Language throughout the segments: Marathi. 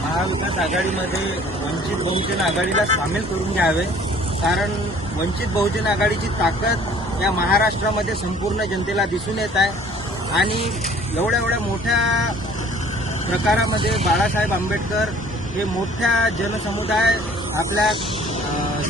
महाविकास आघाडीमध्ये वंचित बहुजन आघाडीला सामील करून घ्यावे. कारण वंचित बहुजन आघाडीची ताकद या महाराष्ट्रामध्ये संपूर्ण जनतेला दिसून येत आहे. आणि एवढ्या एवढ्या मोठ्या प्रकारामध्ये बाळासाहेब आंबेडकर हे मोठ्या जनसमुदाय आपल्या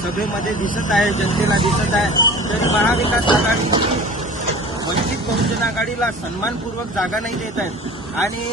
सभेमध्ये दिसत आहे जनतेला दिसत आहे. तरी महाविकास आघाडीची बहुजन आघाडीला सन्मानपूर्वक जागा नाही देत आहेत. आणि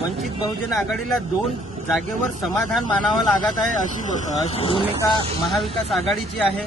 वंचित बहुजन आघाडीला दोन जागेवर समाधान मानावं लागत आहे अशी अशी भूमिका महाविकास आघाडीची आहे.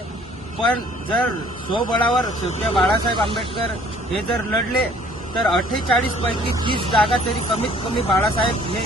पण जर स्वबळावर त्या बाळासाहेब आंबेडकर हे जर लढले तर अठ्ठेचाळीस पैकी तीस जागा तरी कमीत कमी बाळासाहेब हे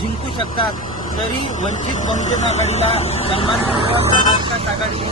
जिंकू शकतात. तरी वंचित बहुजन आघाडीला सन्मानपूर्वक महाविकास आघाडीने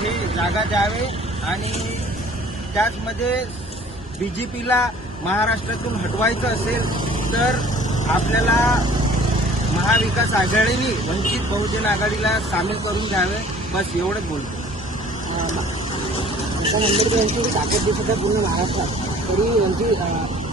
हे जागा द्यावे आणि त्याचमध्ये बी जे पीला महाराष्ट्रातून हटवायचं असेल तर आपल्याला महाविकास आघाडीने वंचित बहुजन आघाडीला सामील करून घ्यावे. बस एवढंच बोलतो. आंबेडकर यांची ताकद दिसत आहे पूर्ण महाराष्ट्रात तरी यांची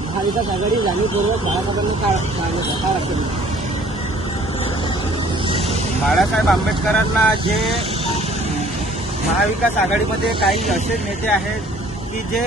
महाविकास आघाडी जाणीवपूर्वक बाळासाहेबांना वाटते बाळासाहेब आंबेडकरांना जे महाविकास आघाडीमध्ये काही असे नेते आहेत की जे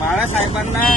बाळासाहेबांना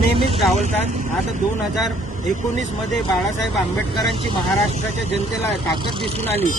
नेहमीच डावलतात आता दोन हजार एकोणीसमध्ये बाळासाहेब आंबेडकरांची महाराष्ट्राच्या जनतेला ताकद दिसून आली.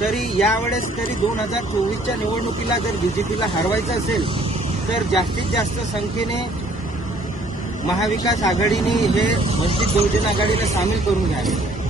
तरी यावेळेस तरी दोन हजार चोवीसच्या निवडणुकीला जर बी जे पीला हरवायचं असेल तर जास्तीत जास्त संख्येने महाविकास आघाडीने हे वंचित बहुजन आघाडीला सामील करून घ्यावे.